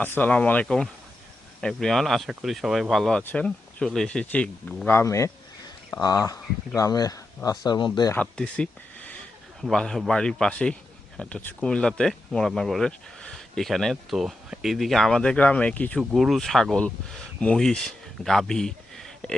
আসসালামু আলাইকুম, এভরিওয়ান, আশা করি সবাই ভালো আছেন। চলে এসেছি গ্রামে। গ্রামের রাস্তার মধ্যে হাঁটতেছি। বাড়ির পাশেই, এটা হচ্ছে কুমিল্লাতে, মুরাদনগরের এখানে। তো এইদিকে আমাদের গ্রামে কিছু গরু, ছাগল, মহিষ, গাভী,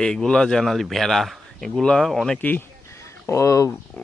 এগুলা জানালি ভেড়া, এগুলা অনেকেই, ও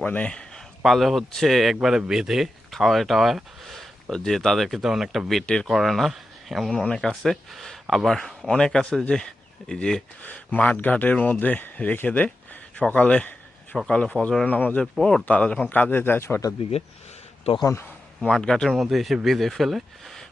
মানে পালে হচ্ছে একবারে বেঁধে খাওয়া টাওয়া যে তাদেরকে তো অনেকটা বেটের করে না। এমন অনেক আছে। আবার অনেক আছে যে, এই যে মাঠ ঘাটের মধ্যে রেখে দেয় সকালে সকালে ফজরের নামাজের পর তারা যখন কাজে যায় ছয়টার দিকে, তখন মাঠ ঘাটের মধ্যে এসে বেঁধে ফেলে,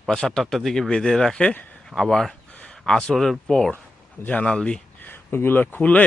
বা সাতটা আটটার দিকে বেঁধে রাখে। আবার আসরের পর জানালি ওইগুলো খুলে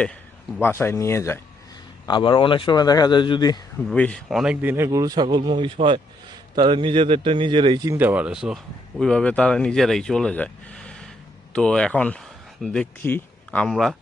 বাসায় নিয়ে যায়। আবার অনেক সময় দেখা যায় যদি বেশ অনেক দিনের গরু ছাগল মহিষ হয়, তারা নিজেদেরটা নিজেরাই চিনতে পারে। সো ওইভাবে তারা নিজেরাই চলে যায়। তো এখন দেখি আমরা,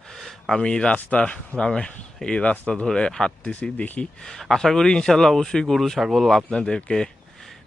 আমি রাস্তা গ্রামে এই রাস্তা ধরে হাঁটতেছি, দেখি। আশা করি ইনশাল্লাহ অবশ্যই গরু, ছাগল আপনাদেরকে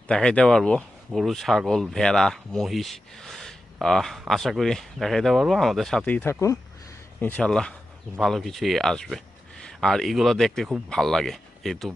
দেখাইতে পারব। গরু, ছাগল, ভেড়া, মহিষ আশা করি দেখাইতে পারব। আমাদের সাথেই থাকুন। ইনশাল্লাহ ভালো কিছুই আসবে। আর এগুলো দেখতে খুব ভালো লাগে। যেহেতু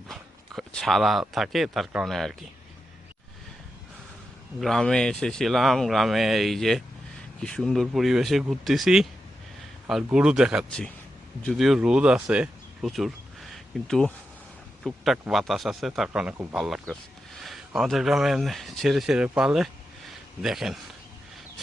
ছাড়া থাকে, তার কারণে আর কি। গ্রামে এসেছিলাম, গ্রামে এই যে কি সুন্দর পরিবেশে ঘুরতেছি আর গরু দেখাচ্ছি। যদিও রোদ আছে প্রচুর, কিন্তু টুকটাক বাতাস আছে, তার কারণে খুব ভালো লাগতেছে। আমাদের গ্রামে ছেড়ে ছেড়ে পালে দেখেন,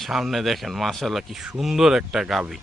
সামনে দেখেন মাশাল্লাহ কি সুন্দর একটা গাভী।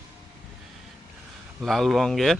লাল রঙের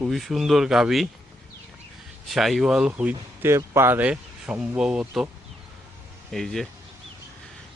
খুবই সুন্দর গাবি। শাহিওয়াল হইতে পারে সম্ভবত। এই যে,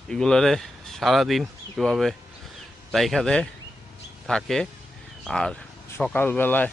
এগুলারে সারাদিন এভাবে রাইখা দেয় থাকে। আর সকালবেলায়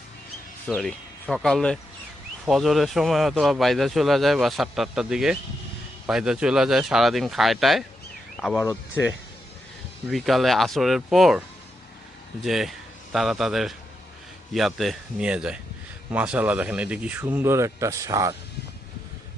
সরি সকালে ফজরের সময় হয়তো বা বাইদা চলে যায় বা সাতটা, আটটার দিকে বাইদা চলে যায় সারাদিন খায়টায়। আবার হচ্ছে বিকালে আসরের পর যে তারা তাদের ইয়াতে নিয়ে যায়। মাশাল্লাহ দেখেন এটা কি সুন্দর একটা সার।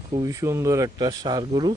খুবই সুন্দর একটা সার, গরু।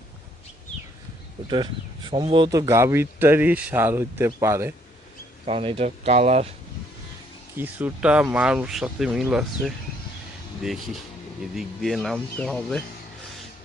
ওটা সম্ভবত গাভীরটারই সার হইতে পারে, কারণ এটার কালার কিছুটা মার সাথে মিল আছে। দেখি, এদিক দিয়ে নামতে হবে।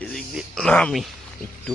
এদিক দিয়ে নামি একটু।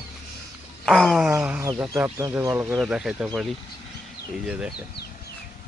যাতে আপনাদের ভালো করে দেখাইতে পারি। এই যে দেখেন,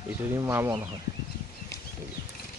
এটারই মা মনে হয়।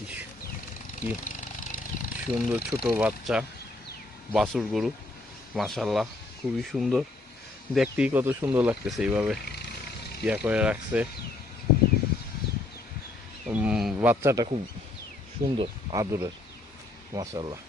কি সুন্দর ছোট বাচ্চা বাছুর গরু মাশাল্লাহ খুবই সুন্দর। দেখতেই কত সুন্দর লাগতেছে এইভাবে। ইয়া করে রাখছে। বাচ্চাটা খুব সুন্দর, আদরের মাশাল্লাহ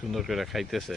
সুন্দর করে খাইতেছে।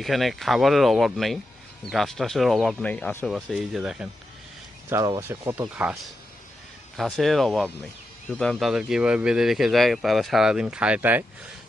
এখানে খাবারের অভাব নেই ঘাস টাসের অভাব নেই, আশেপাশে এই যে দেখেন, চারপাশে কত ঘাস। ঘাসের অভাব নেই। সুতরাং তাদেরকে এভাবে বেঁধে রেখে যায়, তারা সারাদিন খায় টায়।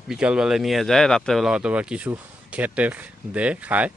বিকালবেলা নিয়ে যায়, রাত্রেবেলা হয়তো বা কিছু খেটে দেয় খায়।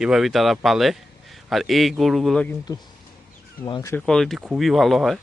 এভাবেই তারা পালে। আর এই গরুগুলো কিন্তু মাংসের কোয়ালিটি খুবই ভালো হয়।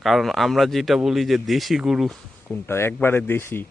কারণ আমরা যেটা বলি যে দেশি গরু কোনটা? একবারে দেশি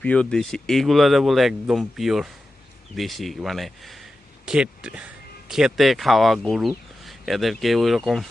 পিওর দেশি। এইগুলারে বলে একদম পিওর দেশি মানে খেট, খেতে খাওয়া গরু। এদেরকে ওই রকম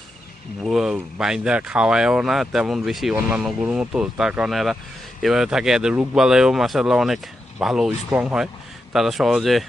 বাইন্দা খাওয়ায়ও না, তেমন বেশি অন্যান্য গরুর মতো। তার কারণে এরা এভাবে থাকে। এদের রোগবালাইও মাসাল্লাহ অনেক ভালো স্ট্রং হয়। তারা সহজে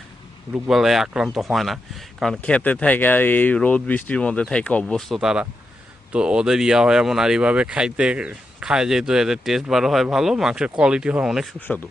রোগবালায় আক্রান্ত হয় না। কারণ খেতে থাকে, এই রোদ বৃষ্টির মধ্যে থেকে অভ্যস্ত তারা। তো ওদের ইয়া হয় এমন, আর এইভাবে খাইতে খায় যেহেতু এদের টেস্ট বারো হয় ভালো, মাংসের কোয়ালিটি হয় অনেক সুস্বাদু।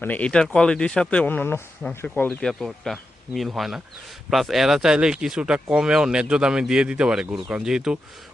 মানে এটার কোয়ালিটির সাথে অন্যান্য মাংসের কোয়ালিটি এত একটা মিল হয় না। প্লাস এরা চাইলে কিছুটা কমেও ন্যায্য দামে দিয়ে দিতে পারে গরু। কারণ যেহেতু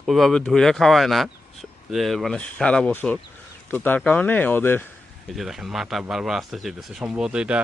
ওইভাবে ধরে খাওয়ায় না, যে মানে সারা বছর, তো তার কারণে ওদের এই যে দেখেন, মাটা বারবার আসতে চাইতেছে। সম্ভবত এটা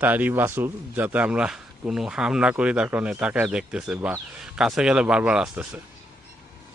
তারই বাছুর, যাতে আমরা কোনো হাম না করি, তার কারণে তাকায় দেখতেছে বা কাছে গেলে বারবার আসতেছে।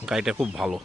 গাড়িটা খুব ভালো।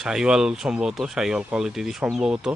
শাহিওয়াল সম্ভবত, শাহিওয়াল কোয়ালিটিরই সম্ভবত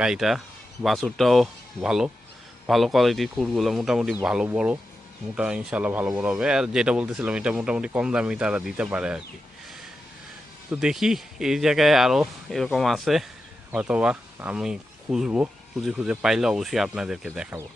গাড়িটা বাছুরটাও ভালো। ভালো কোয়ালিটির খুরগুলো মোটামুটি ভালো বড়, মোটা ইনশাল্লাহ ভালো বড় হবে। আর যেটা বলতেছিলাম, এটা মোটামুটি কম দামি তারা দিতে পারে আর কি। তো দেখি, এই জায়গায় আরও এরকম আছে, হয়তোবা আমি খুঁজবো, খুঁজে খুঁজে পাইলে অবশ্যই আপনাদেরকে দেখাবো।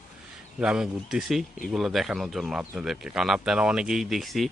গ্রামে ঘুরতেছি, এগুলো দেখানোর জন্য আপনাদেরকে। কারণ আপনারা অনেকেই দেখছি,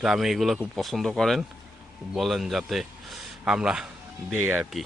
গ্রামে এগুলো খুব পছন্দ করেন, বলেন যাতে আমরা দেই আর কি।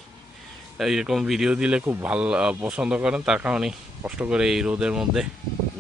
এরকম ভিডিও দিলে খুব ভালো পছন্দ করেন, তার কারণেই কষ্ট করে এই রোদের মধ্যে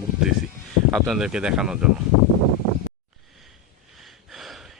ঘুরতেছি আপনাদেরকে দেখানোর জন্য।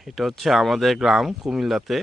এটা হচ্ছে আমাদের গ্রাম কুমিল্লাতে।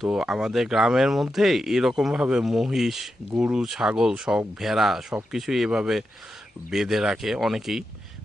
তো আমাদের গ্রামের মধ্যে এরকমভাবে মহিষ, গরু, ছাগল সব ভেড়া সব কিছুই এভাবে বেঁধে রাখে অনেকেই।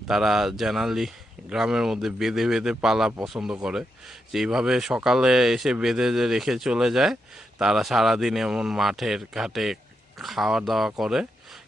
তারা জেনারেলি গ্রামের মধ্যে বেঁধে বেঁধে পালা পছন্দ করে। যে এইভাবে সকালে এসে বেঁধে যে রেখে চলে যায়, তারা সারাদিন এমন মাঠের ঘাটে খাওয়া দাওয়া করে।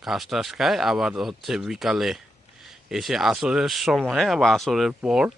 ঘাস টাস খায়, আবার হচ্ছে বিকালে এসে আসরের সময়, আবার আসরের পর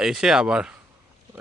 এসে আবার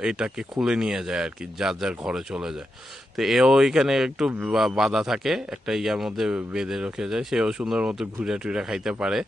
এটাকে খুলে নিয়ে যায় আর কি যার যার ঘরে চলে যায়। তো এও এখানে একটু বা- বাধা থাকে, একটা ইয়ার মধ্যে বেঁধে রেখে যায়। সেও সুন্দর মতো ঘুরে টুরে খাইতে পারে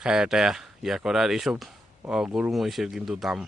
খায়াটা ইয়া করে। আর এসব গরু মহিষের কিন্তু দাম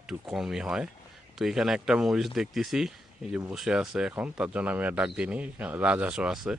একটু কমই হয়। তো এখানে একটা মহিষ দেখতেছি, এই যে বসে আছে এখন, তার জন্য আমি আর ডাক দিইনি রাজহাঁসও আছে।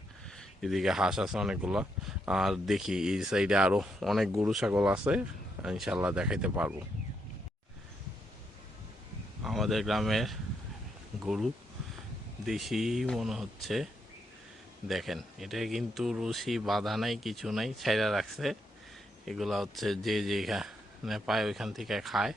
এদিকে হাঁস আছে অনেকগুলো। আর দেখি, এই সাইডে আরও অনেক গরু, ছাগল আছে। ইনশাল্লাহ দেখাইতে পারব। আমাদের গ্রামের গরু দেশি মনে হচ্ছে। দেখেন, এটা কিন্তু রশি বাধা নাই, কিছু নাই ছাইরা রাখছে। এগুলা হচ্ছে যে যেখানে পায় ওইখান থেকে খায়।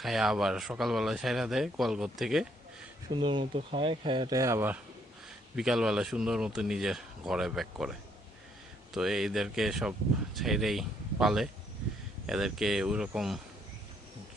খায় আবার সকালবেলা ছাইরা দেয় কলঘর থেকে সুন্দর মতো খায় খায়াটায় আবার বিকালবেলা সুন্দর মতো নিজের ঘরে ব্যাক করে। তো এদেরকে সব ছেড়েই পালে। এদেরকে ওইরকম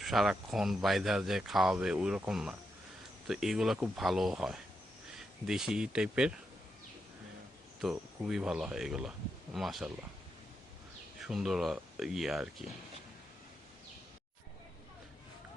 সারাক্ষণ বাইদা যে খাওয়াবে ওই রকম না। তো এগুলো খুব ভালো হয়। দেশি টাইপের। তো খুবই ভালো হয় এগুলো। মাশাল্লাহ সুন্দর ইয়ে আর কি।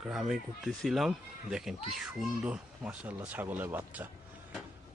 গ্রামে ঘুরতেছিলাম। দেখেন কি সুন্দর মাশাল্লাহ ছাগলের বাচ্চা।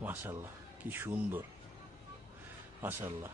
মাশাল্লাহ কি সুন্দর। মাশাল্লাহ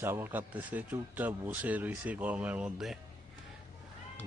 জাবর কাটতেছে চুপচাপ বসে রয়েছে গরমের মধ্যে।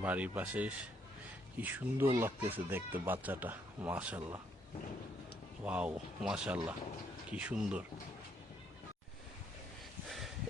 বাড়ির পাশে কি সুন্দর লাগতেছে দেখতে বাচ্চাটা মাশাল্লাহ ওয়াও মাশাল্লাহ কি সুন্দর।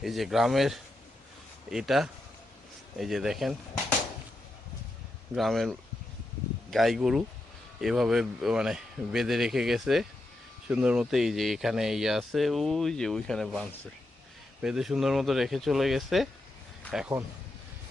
এই যে গ্রামের এটা, এই যে দেখেন, গ্রামের গাই গরু এভাবে মানে বেঁধে রেখে গেছে। সুন্দর মতো এই যে এখানে ইয়ে আছে, ওই যে ওইখানে বাঁধছে বেঁধে সুন্দর মতো রেখে চলে গেছে। এখন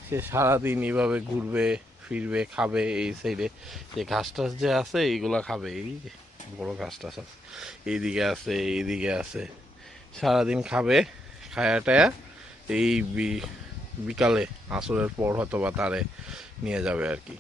সে সারাদিন এইভাবে ঘুরবে, ফিরবে, খাবে এই সাইডে যে ঘাস টাস যে আছে, এইগুলো খাবে। এই যে বড় ঘাস টাস আছে। এইদিকে আছে এইদিকে আছে। সারাদিন খাবে, খায়া টায়া এই বিকালে, আসরের পর হয়তো বা তারে নিয়ে যাবে আর কি।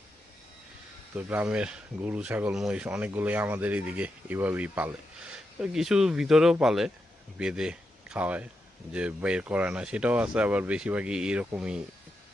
তো গ্রামের গরু, ছাগল, মহিষ অনেকগুলোই আমাদের এইদিকে এভাবেই পালে। তো কিছু ভিতরেও পালে, বেঁধে খাওয়ায়, যে বের করে না। সেটাও আছে, আবার বেশিরভাগই এরকমই,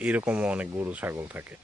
এরকমও অনেক গরু, ছাগল থাকে।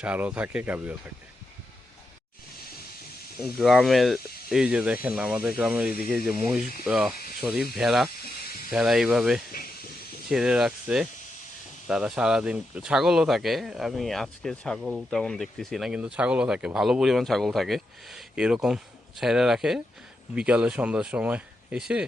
সারও থাকে, গাভিও থাকে। গ্রামের, এই যে দেখেন, আমাদের গ্রামের এদিকে যে মহিষ সরি ভেড়া ভেড়া এইভাবে ছেড়ে রাখছে। তারা সারাদিন ছাগলও থাকে। আমি আজকে ছাগল তেমন দেখতেছি না, কিন্তু ছাগলও থাকে, ভালো পরিমাণ ছাগল থাকে। এরকম ছেড়ে রাখে, বিকালে সন্ধ্যার সময় এসে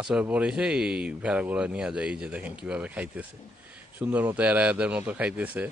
আসার পর এসে এই ভেড়াগুলো নিয়ে যায়, এই যে দেখেন কীভাবে খাইতেছে। সুন্দর মতো এরা এদের মতো খাইতেছে।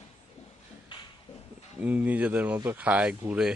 নিজেদের মতো খায়, ঘুরে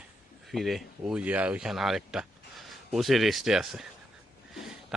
ফিরে, ওই যে ওইখানে আরেকটা বসে রেস্টে আছে।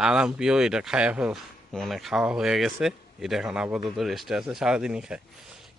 আরাম প্রিয় এটা খায়া ফেল মানে খাওয়া হয়ে গেছে। এটা এখন আপাতত রেস্টে আছে, সারাদিনই খায়।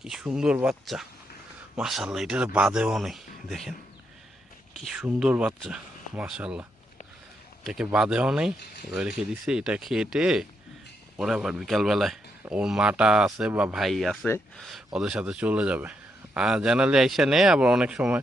কি সুন্দর বাচ্চা। মাশাল্লাহ এটার বাদেও নেই, দেখেন। কি সুন্দর বাচ্চা মাশাল্লাহ এটাকে বাদেও নেই, এবার রেখে দিছে, এটা খেয়েটে ওরা আবার বিকালবেলায় ওর মাটা আছে বা ভাই আছে, ওদের সাথে চলে যাবে। আর জানালে আইসা নেয়, আবার অনেক সময়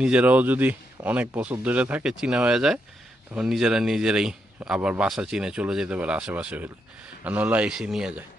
নিজেরাও যদি অনেক বছর ধরে থাকে, চিনা হয়ে যায়, তখন নিজেরা নিজেরাই আবার বাসা চিনে চলে যেতে পারে আশেপাশে হলে। আর নলা এসে নিয়ে যায়।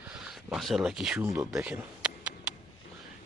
মাসাল্লাহ কি সুন্দর দেখেন।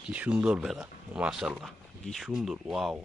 কি সুন্দর বেড়া মাসাল্লাহ কি সুন্দর, ওয়াও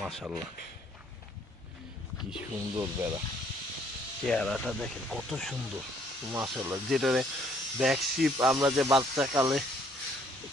মাসাল্লাহ কি সুন্দর বেড়া চেহারাটা দেখেন, কত সুন্দর মাসাল্লাহ যেটারে ব্যাকশিপ আমরা যে বাচ্চা কালে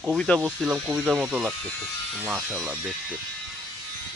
কবিতা বলছিলাম, কবিতার মতো লাগতেছে। মাশাল্লাহ দেখতে।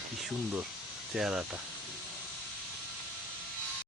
কি সুন্দর চেহারাটা।